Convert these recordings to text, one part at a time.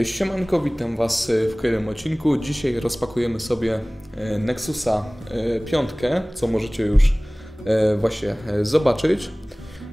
E, Siemanko, witam Was w kolejnym odcinku. Dzisiaj rozpakujemy sobie e, Nexusa e, 5, co możecie już e, właśnie e, zobaczyć.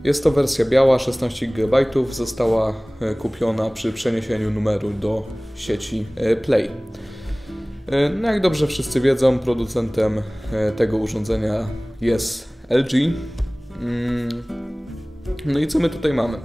Jest to wersja biała, 16 GB, została e, kupiona przy przeniesieniu numeru do sieci e, Play. E, No jak dobrze wszyscy wiedzą, producentem e, tego urządzenia jest LG. Mm, No i co my tutaj mamy?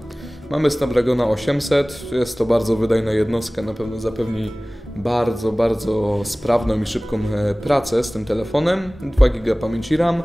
Mamy Snapdragona 800, jest to bardzo wydajna jednostka, na pewno zapewni bardzo, bardzo sprawną i szybką e, pracę z tym telefonem. 2 GB pamięci RAM, e,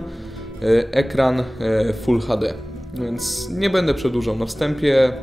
ekran e, Full HD. Więc nie będę przedłużał na wstępie,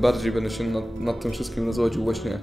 bardziej będę się nad, nad tym wszystkim rozwodził właśnie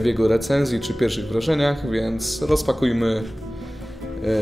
w jego recenzji czy pierwszych wrażeniach, więc rozpakujmy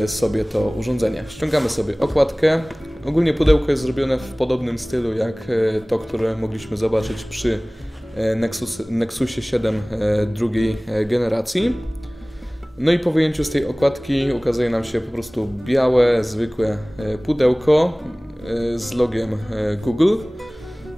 sobie to urządzenie. Ściągamy sobie okładkę. Ogólnie pudełko jest zrobione w podobnym stylu jak e, to, które mogliśmy zobaczyć przy e, Nexus, Nexusie 7 e, drugiej generacji. No i po wyjęciu z tej okładki ukazuje nam się po prostu białe, zwykłe pudełko z logiem Google.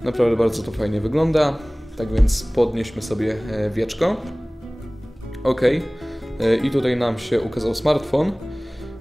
Naprawdę bardzo to fajnie wygląda. Tak więc podnieśmy sobie wieczko. OK. I tutaj nam się ukazał smartfon.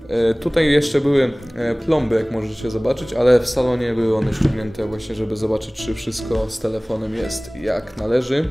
E, Tutaj jeszcze były e, plomby, jak możecie zobaczyć, ale w salonie były one ściągnięte właśnie, żeby zobaczyć, czy wszystko z telefonem jest jak należy.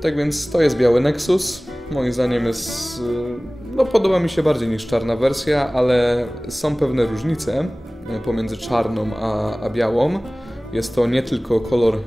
Tak więc to jest biały Nexus. Moim zdaniem jest. e, No, podoba mi się bardziej niż czarna wersja, ale są pewne różnice pomiędzy czarną a, a białą. Jest to nie tylko kolor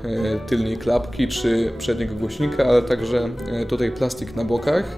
tylnej klapki czy przedniego głośnika, ale także tutaj plastik na bokach.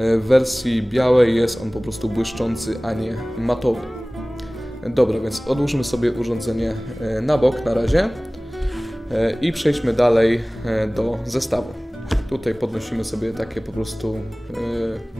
E, W wersji białej jest on po prostu błyszczący, a nie matowy. Dobra, więc odłóżmy sobie urządzenie e, na bok na razie e, i przejdźmy dalej do zestawu. Tutaj podnosimy sobie takie po prostu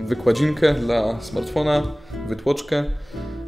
wykładzinkę dla smartfona, wytłoczkę.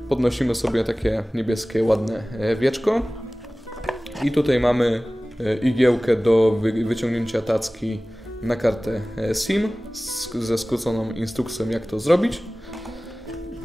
Podnosimy sobie takie niebieskie, ładne wieczko. I tutaj mamy igiełkę do wy- wyciągnięcia tacki na kartę e, SIM ze skróconą instrukcją jak to zrobić.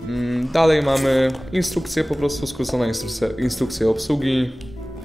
Mm, Dalej mamy instrukcję, po prostu skrócona instrukcja, instrukcja obsługi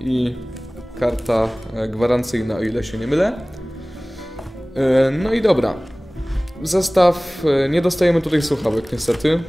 i karta e, gwarancyjna, o ile się nie mylę. E, No i dobra. Zestaw, nie dostajemy tutaj słuchawek niestety,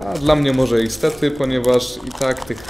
a dla mnie może i stety, ponieważ i tak tych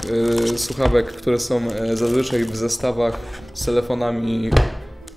słuchawek, które są zazwyczaj w zestawach z telefonami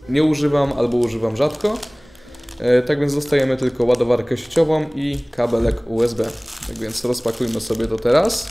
nie używam albo używam rzadko. E, Tak więc dostajemy tylko ładowarkę sieciową i kabelek USB. Tak więc rozpakujmy sobie to teraz.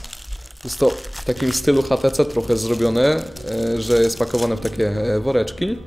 Jest to w takim stylu HTC trochę zrobione, e, że jest pakowane w takie e, woreczki.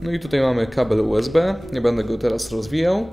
No i tutaj mamy kabel USB, nie będę go teraz rozwijał.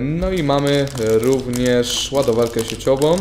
No i mamy również ładowarkę sieciową,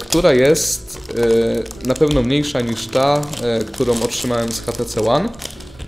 która jest e, na pewno mniejsza niż ta, e, którą otrzymałem z HTC One.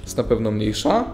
Jest na pewno mniejsza.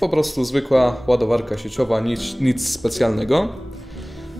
Po prostu zwykła ładowarka sieciowa, nic, nic specjalnego.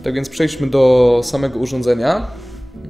Tak więc przejdźmy do samego urządzenia.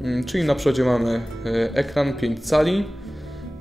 Mm, Czyli na przodzie mamy e, ekran 5 cali.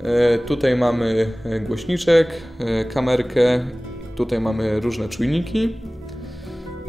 E, Tutaj mamy e, głośniczek, e, kamerkę, tutaj mamy różne czujniki.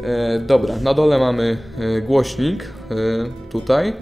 E, Dobra, na dole mamy e, głośnik, e, tutaj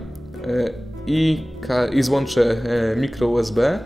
i, i złącze mikro USB.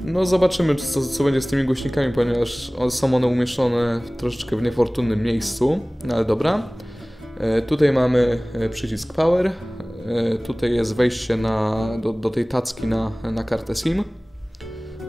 No zobaczymy, co, co będzie z tymi głośnikami, ponieważ są one umieszczone w troszeczkę w niefortunnym miejscu, no ale dobra. Tutaj mamy przycisk Power, tutaj jest wejście na, do, do tej tacki na, na kartę SIM.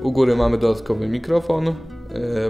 U góry mamy dodatkowy mikrofon,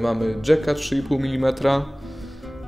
mamy jacka 3,5 mm.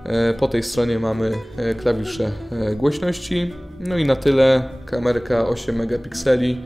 E, Po tej stronie mamy e, klawisze e, głośności. No i na tyle kamerka 8 megapikseli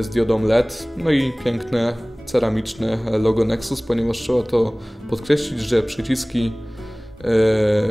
z diodą LED. No i piękne ceramiczne logo Nexus, ponieważ trzeba to podkreślić, że przyciski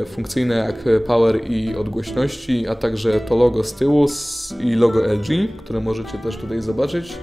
funkcyjne jak power i odgłośności, a także to logo z tyłu i logo LG, które możecie też tutaj zobaczyć,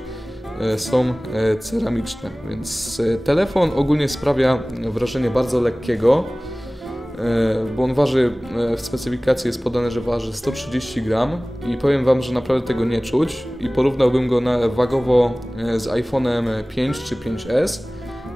są ceramiczne. Więc telefon ogólnie sprawia wrażenie bardzo lekkiego, bo on waży, e, w specyfikacji jest podane, że waży 130 gram i powiem Wam, że naprawdę tego nie czuć i porównałbym go na, wagowo e, z iPhone'em 5 czy 5S,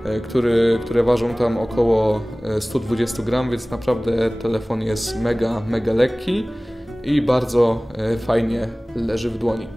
e, który, które ważą tam około e, 120 gram, więc naprawdę telefon jest mega, mega lekki i bardzo e, fajnie leży w dłoni.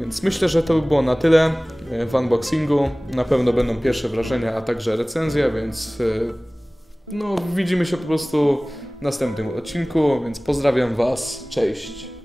Więc myślę, że to by było na tyle e, w unboxingu. Na pewno będą pierwsze wrażenia, a także recenzja, więc e, no widzimy się po prostu w następnym odcinku, więc pozdrawiam Was, cześć.